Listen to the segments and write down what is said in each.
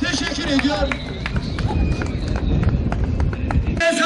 teşekkür ediyor. Ve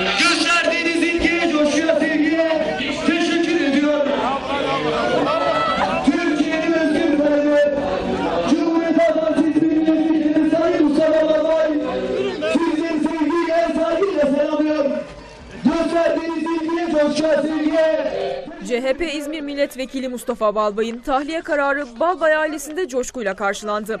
CHP İzmir Milletvekili Mustafa Balbay'ın tahliye kararı Balbay ailesinde coşkuyla karşılandı.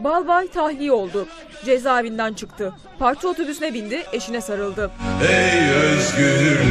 Balbay tahliye oldu. Cezaevinden çıktı. Parti otobüsüne bindi, eşine sarıldı. Ey özgürlük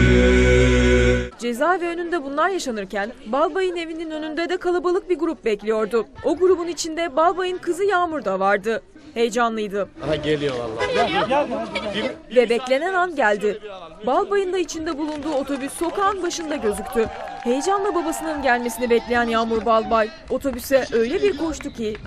Cezaevi önünde bunlar yaşanırken Balbay'ın evinin önünde de kalabalık bir grup bekliyordu. O grubun içinde Balbay'ın kızı Yağmur da vardı. Heyecanlıydı. Aha geliyor vallahi. Ve beklenen an geldi. Balbay'ın da içinde bulunduğu otobüs sokağın başında gözüktü. Heyecanla babasının gelmesini bekleyen Yağmur Balbay otobüse öyle bir koştu ki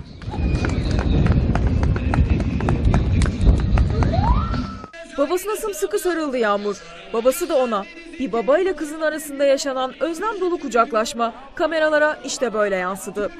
Babasına sımsıkı sarıldı Yağmur. Babası da ona. Bir baba ile kızın arasında yaşanan özlem dolu kucaklaşma kameralara işte böyle yansıdı.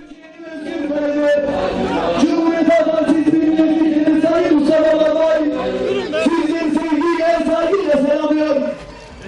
Sevgiyle, saygıyla.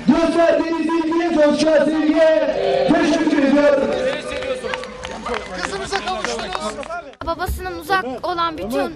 Gösterdiğiniz ilgiye, coşkuya, sevgiye teşekkür babasından uzak olan bütün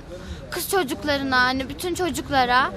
kız çocuklarına, hani bütün çocuklara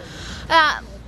e,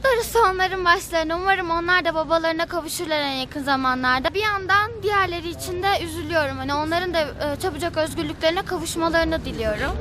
darısı onların başlarına. Umarım onlar da babalarına kavuşurlar en yakın zamanlarda. Bir yandan diğerleri için de üzülüyorum. Hani onların da e, çabucak özgürlüklerine kavuşmalarını diliyorum.